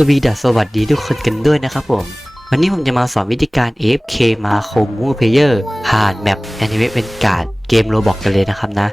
สวีดัสวัสดีทุกคนกันด้วยนะครับผม วันนี้ผมจะมาสอนวิธีการ AFK มาโคมมูเพเยอร์ผ่านแมปแอนิเมะเป็นการ์ดเกมโรบอกกันเลยนะครับนะ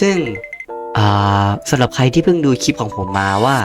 ซึ่งสำหรับใครที่เพิ่งดูคลิปของผมมาว่า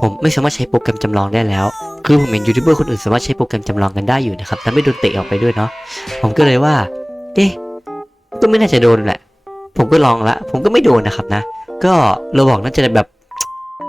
ผมไม่สามารถใช้โปรแกรมจำลองได้แล้ว คือผมเห็นยูทูบเบอร์คนอื่นสามารถใช้โปรแกรมจำลองกันได้อยู่นะครับแต่ไม่โดนเตะออกไปด้วยเนาะผมก็เลยว่าเอ๊ะก็ไม่น่าจะโดนแหละ ผมก็ลองละ ผมก็ไม่โดนนะครับนะ ก็เรบอกน่าจะแบบ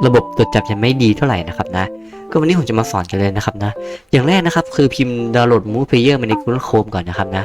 ระบบตรวจจับยังไม่ดีเท่าไหร่นะครับนะ ก็วันนี้ผมจะมาสอนกันเลยนะครับนะ อย่างแรกนะครับคือพิมพ์ดาวน์โหลดมูฟเพลเยอร์มาใน Google Chrome ก่อนนะครับนะ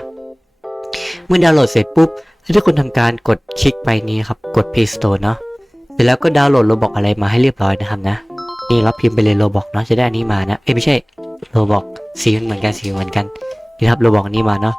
เมื่อดาวน์โหลดเสร็จปุ๊บให้ทุกคนทำการกดคลิกไปนี้ครับ กด Play Store เนาะ เสร็จแล้วก็ดาวน์โหลดโรบอกอะไรมาให้เรียบร้อยนะครับนะ นี่เราพิมพ์ไปเลยโรบอกเนาะจะได้อันนี้มานะ เอ้ยไม่ใช่โรบอกสีเหมือนกันสีเหมือนกัน นี่ครับโรบอกอันนี้มาเนาะ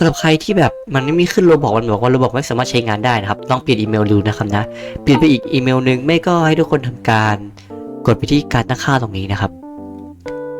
สำหรับใครที่แบบมันไม่มีขึ้นโรบอกมันบอกว่าโรบอกไม่สามารถใช้งานได้นะครับต้องเปลี่ยนอีเมลดูนะครับนะเปลี่ยนไปอีกอีเมลหนึ่งไม่ก็ให้ทุกคนทำการกดไปที่การตั้งค่าตรงนี้นะครับ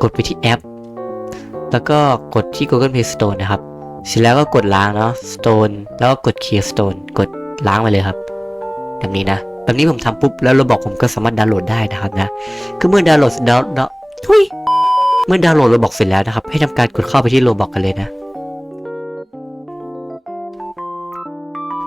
กดไปที่แอป แล้วก็กดที่ Google Play Store นะครับ เสร็จแล้วก็กดล้างเนาะ Stone แล้วก็กด Clear Stone กดล้างไปเลยครับแบบนี้นะแบบนี้ผมทำปุ๊บแล้วราบอกผมก็สามารถดาวน์โหลดได้นะครับนะก็เมื่อดาวน์โหลดดาวน์ดาวทุยเมื่อดาวน์โหลดโรบอเสร็จแล้วนะครับ ให้ทำการกดเข้าไปที่โรบอกกันเลยนะ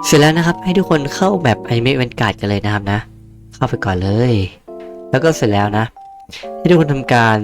เสร็จแล้วนะครับ ให้ทุกคนเข้าแบบอนิเมะเวนการ์ดกันเลยนะครับนะ เข้าไปก่อนเลย แล้วก็เสร็จแล้วนะ ให้ทุกคนทำการ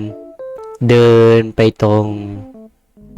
เดินไปตรง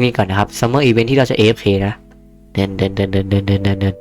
นี่ก่อนนะครับ Summer Event ที่เราจะ AFK นะ เดินเดินเดินเดินเดินเดินเดินเดิน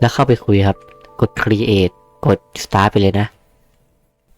แล้วเข้าไปคุยครับ กด Create กด Start ไปเลยนะ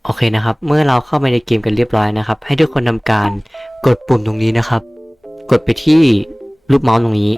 โอเคนะครับ เมื่อเราเข้าไปในเกมกันเรียบร้อยนะครับ ให้ทุกคนทำการกดปุ่มตรงนี้นะครับ กดไปที่รูปเมาส์ตรงนี้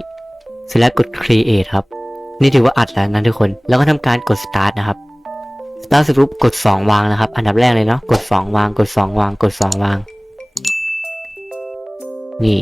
เสร็จแล้วกด Create ครับ นี่ถือว่าอัดแล้วนะทุกคน แล้วก็ทำการกด Start นะครับ Start เสร็จปุ๊บกด 2 วางนะครับ อันดับแรกเลยเนาะกด 2 วาง กด 2 วาง กด 2 วาง นี่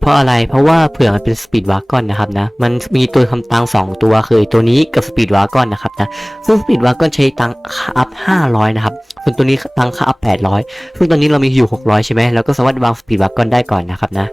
เพราะอะไรเพราะว่าเผื่อมันเป็น Speed Wagon นะครับนะ มันมีตัวทำตังค์2ตัวคือตัวนี้กับ Speed Wagon นะครับนะซึ่ง Speed Wagon ใช้ตังค่าอัพ500นะครับส่วนตัวนี้ตังค่าอัพ800ซึ่งตอนนี้เรามีอยู่600ใช่ไหมแล้วก็สามารถวาง Speed Wagon ได้ก่อนนะครับนะ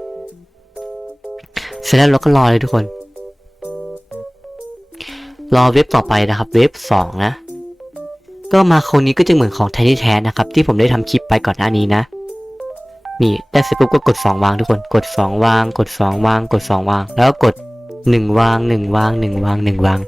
เสร็จแล้วเราก็รอเลยทุกคน รอเว็บต่อไปนะครับ เว็บสองนะ ก็มาครนี้ก็จะเหมือนของไทนี่แท้นะครับ ที่ผมได้ทำคลิปไปก่อนหน้านี้นะ นี่ได้เสร็จปุ๊บก็กด 2 วางทุกคน กด 2 วาง กด 2 วาง กด 2 วาง แล้วก็กด 1 วาง 1 วาง 1 วาง 1 วาง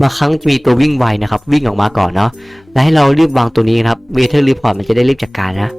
บางครั้งจะมีตัววิ่งไวนะครับ วิ่งออกมาก่อนเนาะแล้วให้เรารีบวางตัวนี้นะครับเวเทอร์รีพอร์ตมันจะได้รีบจัดการนะ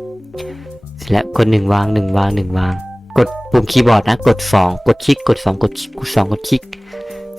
เสร็จแล้วกด1วาง1วาง1วาง กดปุ่มคีย์บอร์ดนะ กด 2 กดคลิกกด 2 กดคลิกกด2กดคลิก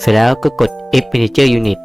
เสร็จแล้วก็กด F Manager Unit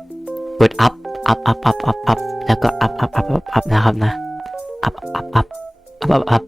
กด up up up up up up แล้วก็ up up up up up นะครับนะ up up up up up up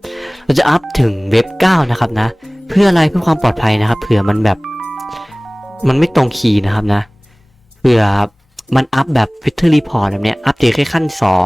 เราจะ up ถึงเว็บ 9 นะครับนะ เพื่ออะไรเพื่อความปลอดภัยนะครับ เผื่อมันแบบ มันไม่ตรงคีย์นะครับนะ เผื่อมันอัพแบบ f i t t e r report แบบเนี้ย อัพเดตแค่ขั้น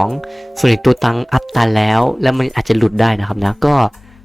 2 ส่วนอีกตัวตังอัพตันแล้ว แล้วมันอาจจะหลุดได้นะครับนะ ก็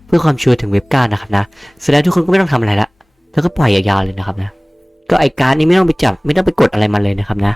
เพื่อความชัวร์ถึงเว็บ 9 นะครับนะ เสร็จแล้วทุกคนก็ไม่ต้องทำอะไรละ แล้วก็ปล่อยยาวๆเลยนะครับนะ ก็ไอการ์ดนี้ไม่ต้องไปจับ ไม่ต้องไปกดอะไรมาเลยนะครับนะ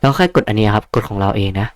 แล้วแค่กดอันนี้ครับ กดของเราเองนะ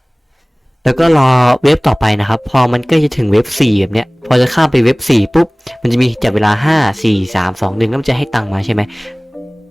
แล้วก็รอเว็บต่อไปนะครับ พอมันใกล้จะถึงเว็บ4แบบเนี้ย พอจะข้ามไปเว็บ4ปุ๊บ มันจะมีจับเวลา 5 4 3 2 1แล้วมันจะให้ตังมาใช่ไหม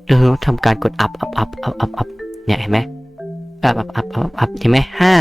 เออทำการกด up up up up up up เนี่ยเห็นไหม up up up up up เห็นไหมห้า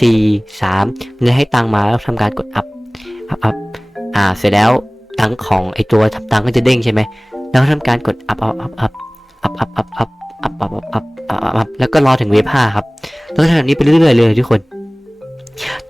สี่สามมันจะให้ตังมาแล้วทำการกด up up up อ่าเสร็จแล้วตังของไอตัวทำตังก็จะเด้งใช่ไหม แล้วทำการกด up up up up up up up up up up up up up up แล้วก็รอถึงเวฟห้าครับแล้วทำแบบนี้ไปเรื่อยๆเลยทุกคน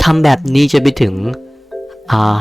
ทำแบบนี้จะไปถึงอ่า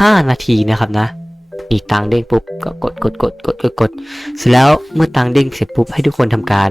ห้านาทีนะครับนะอีกตังเด้งปุ๊บก็กดกดกดกดกดกดเสร็จแล้วเมื่อตังเด้งเสร็จปุ๊บให้ทุกคนทำการ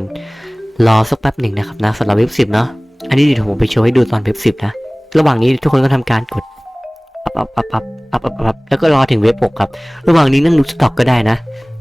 รอสักแป๊บหนึ่งนะครับนะสำหรับเว็บสิบเนาะอันนี้เดี๋ยวผมไปโชว์ให้ดูตอนเว็บสิบนะระหว่างนี้ทุกคนก็ทำการกดอัพอัพอัพอัพอัพอัพอัพแล้วก็รอถึงเว็บหกครับ ระหว่างนี้นั่งดูสต็อกก็ได้นะ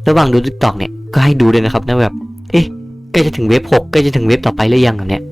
ระหว่างดูติ๊กตอกเนี่ยก็ให้ดูเลยนะครับนะแบบ เอ๊ะใกล้จะถึงเว็บหกใกล้จะถึงเว็บต่อไปหรือยังแบบเนี้ย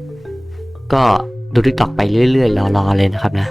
ก็ดูติ๊กตอกไปเรื่อยๆรอๆเลยนะครับนะ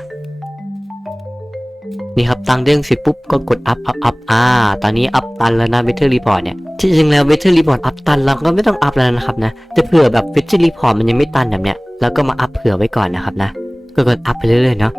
นี่ครับตังค์เด้งเสร็จปุ๊บก็กดอัพอัพอัพอ่าตอนนี้อัพตันแล้วนะเวทเทอร์รีพอร์ตเนี่ยที่จริงแล้วเวทเทอร์รีพอร์ตอัพตันเราก็ไม่ต้องอัพแล้วนะครับนะแต่เผื่อแบบเวทเทอร์รีพอร์ตมันยังไม่ตันแบบเนี้ยเราก็มาอัพเผื่อไว้ก่อนนะครับนะก็กดอัพไปเรื่อยๆเนาะ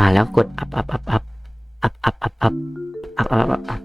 อ่าแล้วกดอัพอัพอัพอัพอัพอัพอัพอัพอัพอัพอัพอัพ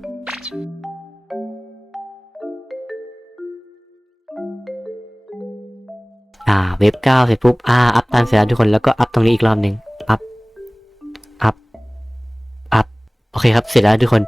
อ่าเว็บเก้าเสร็จปุ๊บอ่าอัพตันเสร็จแล้วทุกคนแล้วก็อัพตรงนี้อีกรอบหนึ่งอัพอัพอัพโอเคครับเสร็จแล้วทุกคน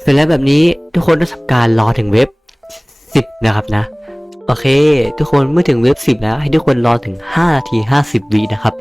เสร็จแล้วแบบนี้ทุกคนต้องทำการรอถึงเว็บสิบนะครับนะ โอเค ทุกคนเมื่อถึงเว็บสิบแล้ว ให้ทุกคนรอถึง5นาที 50 วินะครับ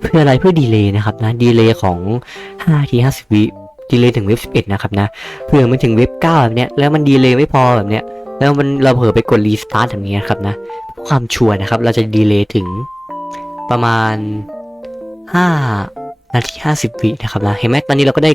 เพื่ออะไรเพื่อดีเลย์นะครับนะดีเลย์ของ5นาที 50 วิดีเลย์ถึงเว็บ 11 นะครับนะเพื่อมันถึงเว็บ 9 แบบเนี้ยแล้วมันดีเลย์ไม่พอแบบเนี้ยแล้วมันเราเผลอไปกดรีสตาร์ทแบบนี้นะครับนะความชัวร์นะครับ เราจะดีเลย์ถึงประมาณ 5 นาที 50 วินะครับนะเห็นไหมตอนนี้เราก็ได้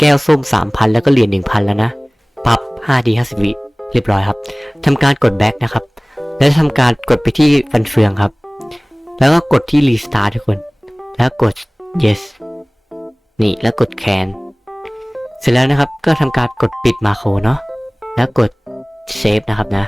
แก้วส้ม 3,000 แล้วก็เหรียญ1,000 แล้วนะ ปรับ5นาที 50 วิเรียบร้อยครับทำการกดแบ็กนะครับ แล้วทำการกดไปที่ฟันเฟืองครับ แล้วก็กดที่ restart ทุกคน แล้วกด yes นี่แล้วกด can เสร็จแล้วนะครับก็ทำการกดปิดมาโครเนาะแล้วกด save นะครับนะ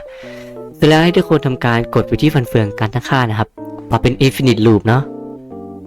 เสร็จแล้วให้ทุกคนทำการกดไปที่ฟันเฟืองการตั้งค่านะครับปรับเป็น infinite loop เนาะ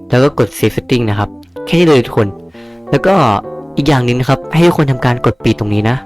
แล้วก็กด save setting นะครับ แค่นี้เลยทุกคน แล้วก็อีกอย่างหนึงนะครับ ให้ทุกคนทำการกดปิดตรงนี้นะ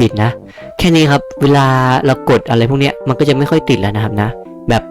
ปิดนะ แค่นี้ครับ เวลาเรากดอะไรพวกเนี้ยมันก็จะไม่ค่อยติดแล้วนะครับนะ แบบ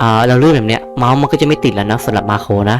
อ่าเราเลื่อนแบบเนี้ยเมาส์มันก็จะไม่ติดแล้วนะสำหรับมาโครนะ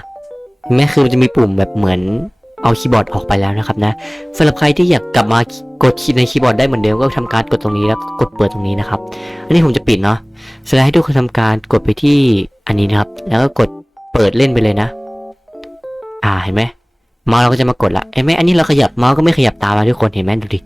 เห็นไหมคือมันจะมีปุ่มแบบเหมือนเอาคีย์บอร์ดออกไปแล้วนะครับนะสำหรับใครที่อยากกลับมากดคีย์ในคีย์บอร์ดได้เหมือนเดิมก็ทำการกดตรงนี้แล้วกดเปิดตรงนี้นะครับ อันนี้ผมจะปิดเนาะเสร็จแล้วให้ทุกคนทำการกดไปที่อันนี้นะครับ แล้วก็กดเปิดเล่นไปเลยนะ อ่าเห็นไหมเมาส์เราก็จะมากดละเห็นไหมอันนี้เราขยับเมาส์ก็ไม่ขยับตามมาทุกคนเห็นไหมดูดิ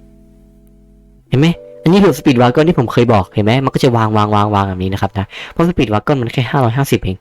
เห็นไหมอันนี้คือสปีดวากอนที่ผมเคยบอกเห็นไหมมันก็จะวางวางวางวางแบบนี้นะครับนะเพราะสปีดวากอนมันแค่ห้าร้อยห้าสิบเอง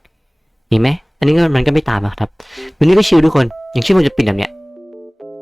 เห็นไหมอันนี้ก็มันก็ไม่ตามนะครับวันนี้ก็ชิลทุกคน อย่างเช่นผมจะปิดแบบเนี้ย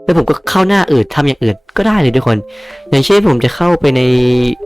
แล้วผมก็เข้าหน้าอื่นทำอย่างอื่นก็ได้เลยทุกคน อย่างเช่นผมจะเข้าไปใน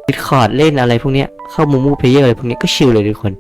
Discord เล่นอะไรพวกเนี้ยเข้ามูมูเพลเยอร์อะไรพวกนี้ก็ชิลเลยทุกคน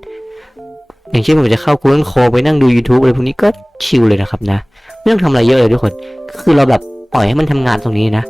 อย่างเช่นผมจะเข้า Google Chrome ไปนั่งดู YouTube อะไรพวกนี้ก็ชิลเลยนะครับนะไม่ต้องทำอะไรเยอะเลยทุกคนก็คือเราแบบปล่อยให้มันทำงานตรงนี้นะ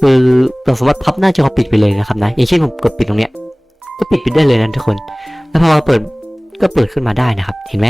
คือเราสามารถพับหน้าจอปิดไปเลยนะครับนะอย่างเช่นผมกดปิดตรงเนี้ยก็ปิดไปได้เลยนะทุกคน แล้วพอมาเปิดก็เปิดขึ้นมาได้นะครับ เห็นไหม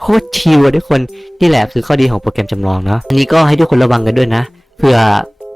โคตรชิลอะทุกคนนี่แหละคือข้อดีของโปรแกรมจำลองเนาะอันนี้ก็ให้ทุกคนระวังกันด้วยนะเผื่อ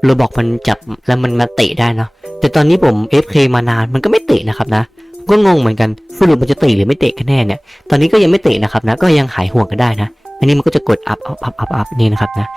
โรบอกมันจับแล้วมันมาเตะได้เนาะแต่ตอนนี้ผม FK มานานมันก็ไม่เตะนะครับนะก็งงเหมือนกันสรุปมันจะเตะหรือไม่เตะกันแน่เนี่ย ตอนนี้ก็ยังไม่เตะนะครับนะ ก็ยังหายห่วงกันได้นะ อันนี้มันก็จะกดอัพอัพอัพอัพอัพนี่นะครับนะ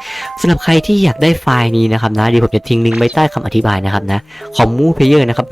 สำหรับใครที่อยากได้ไฟล์นี้นะครับนะเดี๋ยวผมจะทิ้งลิงก์ไว้ใต้คำอธิบายนะครับนะของมูเพเยอร์นะครับ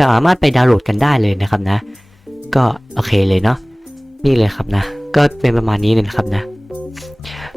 สามารถไปดาวน์โหลดกันได้เลยนะครับนะ ก็โอเคเลยเนาะนี่เลยครับนะ ก็เป็นประมาณนี้เลยนะครับนะ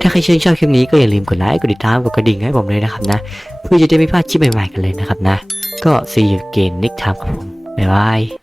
ถ้าใครชื่นชอบคลิปนี้ก็อย่าลืมกดไลค์กดติดตามกดกระดิ่งให้ผมเลยนะครับนะ เพื่อจะได้ไม่พลาดคลิปใหม่ๆกันเลยนะครับนะ ก็ see you again next time ครับผมบ๊ายบาย